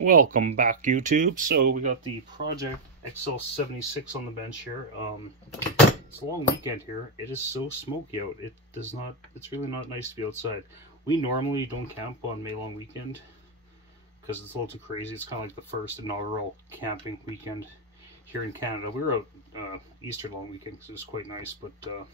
Welcome back, YouTube. So we got the Project XL76 on the bench here. Um, it's a long weekend here. It is so smoky out. It does not. It's really not nice to be outside. We normally don't camp on May long weekend because it's a little too crazy. It's kind of like the first inaugural camping weekend here in Canada. We were out uh, Easter long weekend because it was quite nice, but uh,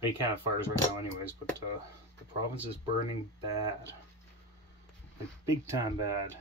I can't have fires right now, anyways. But uh, the province is burning bad, like big time bad.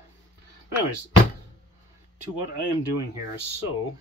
Anyways, to what I am doing here. So,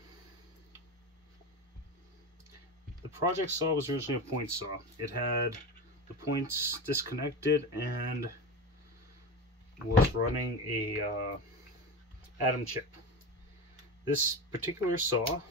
the project saw was originally a point saw. It had the points disconnected and was running a uh, atom chip. This particular saw,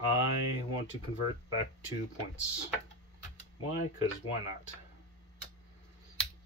I want to convert back to points. Why? Because why not?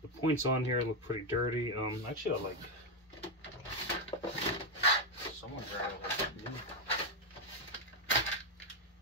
The points on here look pretty dirty. Um, actually, I like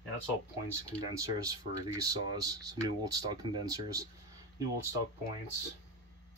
Yeah, that's all points and condensers for these saws. Some new old stock condensers, new old stock points,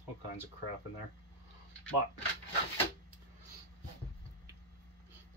all kinds of crap in there. But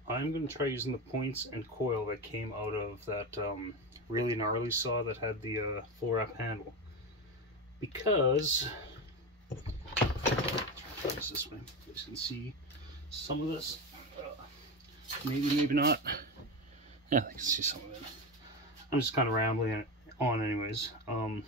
I'm going to try using the points and coil that came out of that um, really gnarly saw that had the uh, full wrap handle. Because, this way, you can see some of this. Maybe, maybe not. Yeah, I can see some of it. I'm just kind of rambling on anyways. Um,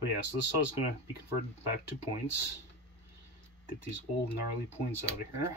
but yeah, so this saw is going to be converted back to points. Get these old gnarly points out of here.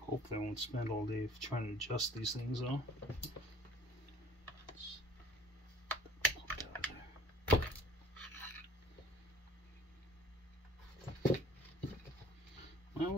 Hopefully I won't spend all day trying to adjust these things though.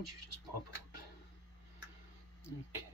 Don't you just pop out? Okay.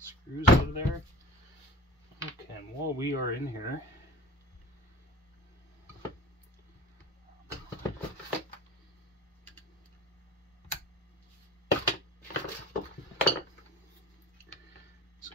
Screws out of there. Okay, while we are in here,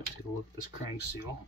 take a look at this crank seal.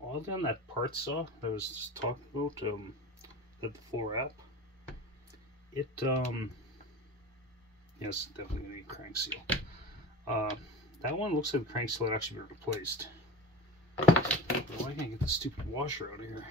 All down that part saw that I was just talking about, um, the full wrap, it, um, yes, definitely gonna need a crank seal. Uh, that one looks like the crank seal had actually been replaced. Why can't I get the stupid washer out of here?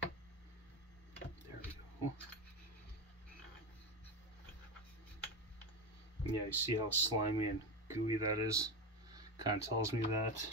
There we go. Yeah, you see how slimy and gooey that is? Kind of tells me that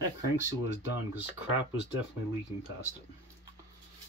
that crank seal is done because crap was definitely leaking past it.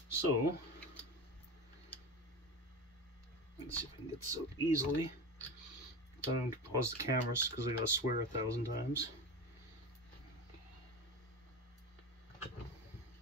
So, let's see if I can get this out easily. Have to pause the cameras because I gotta swear a thousand times.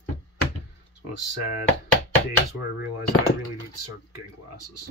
It's one of the sad days where I realize that I really need to start getting glasses.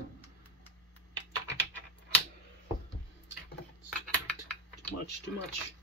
Much, too much.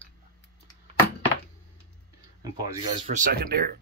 And pause you guys for a second here.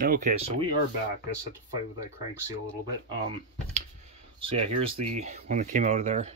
Okay, so we are back. I just had to fight with that crank seal a little bit. Um, so yeah, here's the one that came out of there.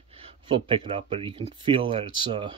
I'll pick it up, but you can feel that it's uh,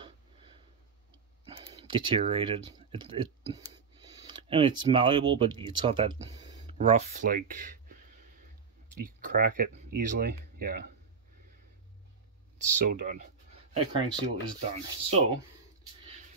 deteriorated. It, it, mean, it's malleable, but it's got that rough, like, you crack it easily. Yeah. It's so done. That crank seal is done. So,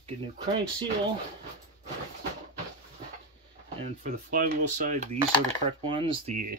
get a new crank seal. And for the flywheel side, these are the correct ones. The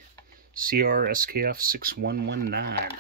CRSKF 6119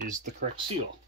is the correct seal.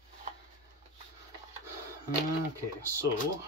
Okay, so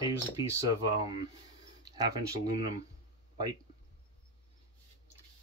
I use a piece of um, half inch aluminum pipe.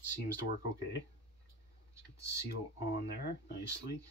Seems to work okay. Let's get the seal on there nicely.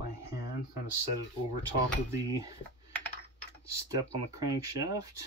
My hand, kind of set it over top of the step on the crankshaft.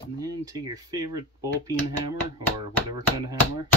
And then take your favorite ball peen hammer or whatever kind of hammer.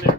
There,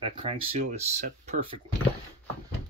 that crank seal is set perfectly.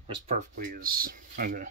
As perfectly as I'm gonna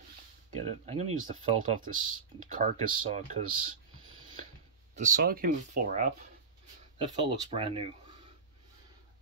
get it. I'm gonna use the felt off this carcass saw because the saw came with full wrap. That felt looks brand new.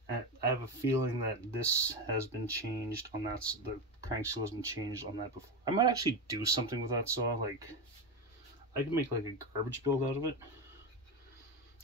I have a feeling that this has been changed on that, the crank seal has been changed on that before. I might actually do something with that saw, like, I can make like a garbage build out of it.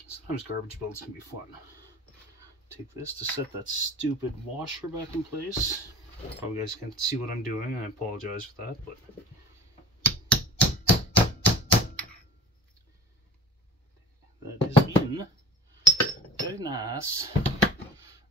Sometimes garbage builds can be fun. Take this to set that stupid washer back in place. Oh, you guys can see what I'm doing. I apologize for that, but that is in. Very nice.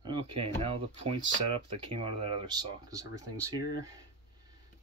Okay, now the point setup that came out of that other saw, because everything's here.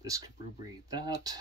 This could read that.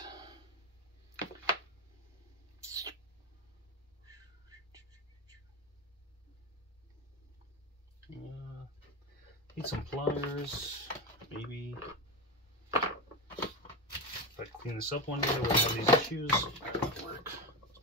Uh, need some pliers, maybe. If I clean this up one day, would have these issues.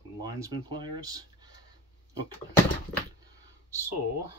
Linesman pliers. Okay. So,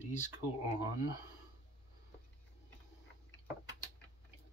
these go on.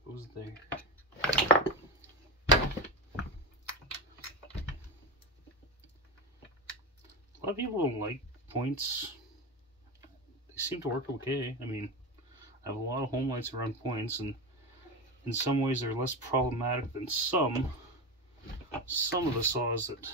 Goes there. A lot of people don't like points. They seem to work okay. I mean, I have a lot of Homelites around points, and in some ways they're less problematic than some. Some of the saws that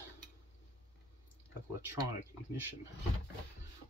electronic ignition.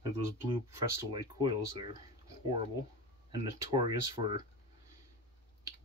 Like those blue Prestolite coils that are horrible and notorious for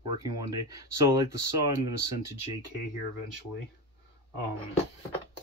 working one day. So like the saw I'm going to send to JK here eventually, um,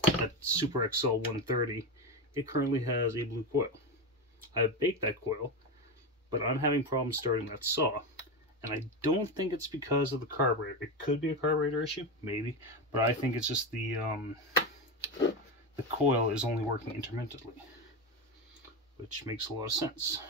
that Super XL 130, it currently has a blue coil. I baked that coil, but I'm having problems starting that saw. And I don't think it's because of the carburetor. It could be a carburetor issue, maybe, but I think it's just the um, the coil is only working intermittently, which makes a lot of sense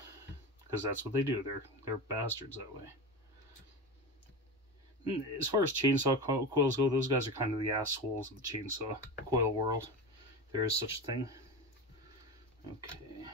because that's what they do. They're they're bastards that way. As far as chainsaw co coils go, those guys are kind of the assholes of the chainsaw coil world. There is such a thing. Okay.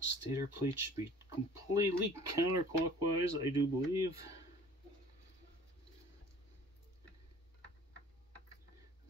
Stator plate should be completely counterclockwise, I do believe.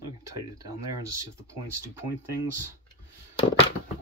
I can tighten it down there and just see if the points do point things. Uh,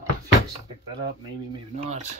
if you guys pick that up, maybe, maybe not.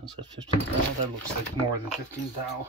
That's that 15 thou? That looks like more than 15 thou.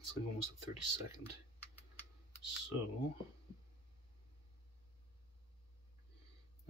It's like almost a 30 second. So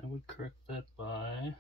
I would correct that by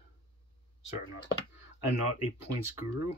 sorry, I'm not I'm not a points guru.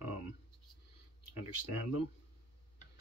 Um understand them.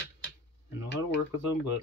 I know how to work with them, but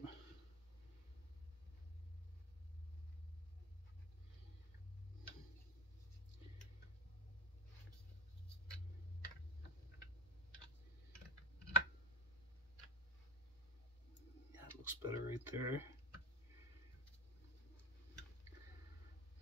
looks better right there.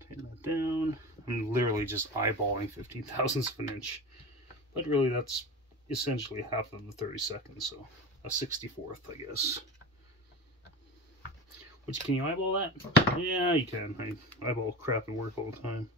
Tighten that down. I'm literally just eyeballing 15 thousandths of an inch. But really that's essentially half of the 30 seconds, so a 64th, I guess. Which, can you eyeball that? Yeah, you can. I eyeball crap at work all the time.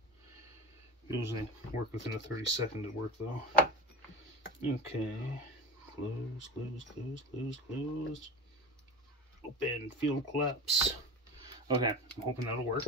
Usually work within a 30 second at work, though. Okay. Close, close, close, close, close. Open field collapse. Okay, I'm hoping that'll work.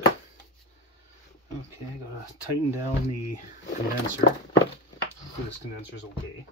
Okay, I gotta tighten down the condenser. Hopefully this condenser's okay.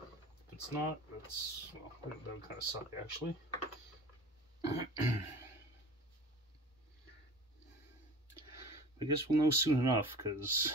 If it's not, that's, well, that would kind of suck actually. I guess we'll know soon enough, because...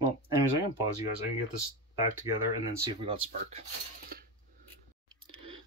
Well, anyways, I'm going to pause you guys. I can get this back together and then see if we got spark.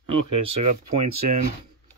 Okay, so I got the points in.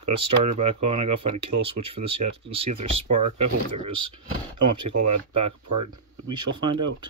Got a starter back on. I gotta find a kill switch for this yet and see if there's spark. I hope there is. I don't want to take all that back apart, but we shall find out.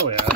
Oh yeah.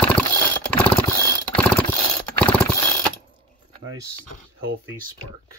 Nice, healthy spark.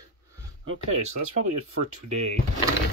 Okay, so that's probably it for today.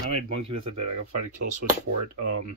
I might monkey with a bit. I gotta find a kill switch for it. Um,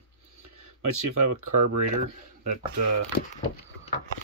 might see if I have a carburetor that uh,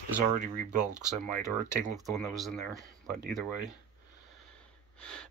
is already rebuilt, because I might, or take a look at the one that was in there. But either way,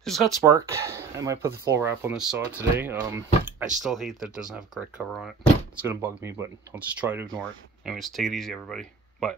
it's got spark. I might put the full wrap on this saw today. Um, I still hate that it doesn't have a correct cover on it. It's gonna bug me, but I'll just try to ignore it. Anyways, take it easy, everybody. Bye.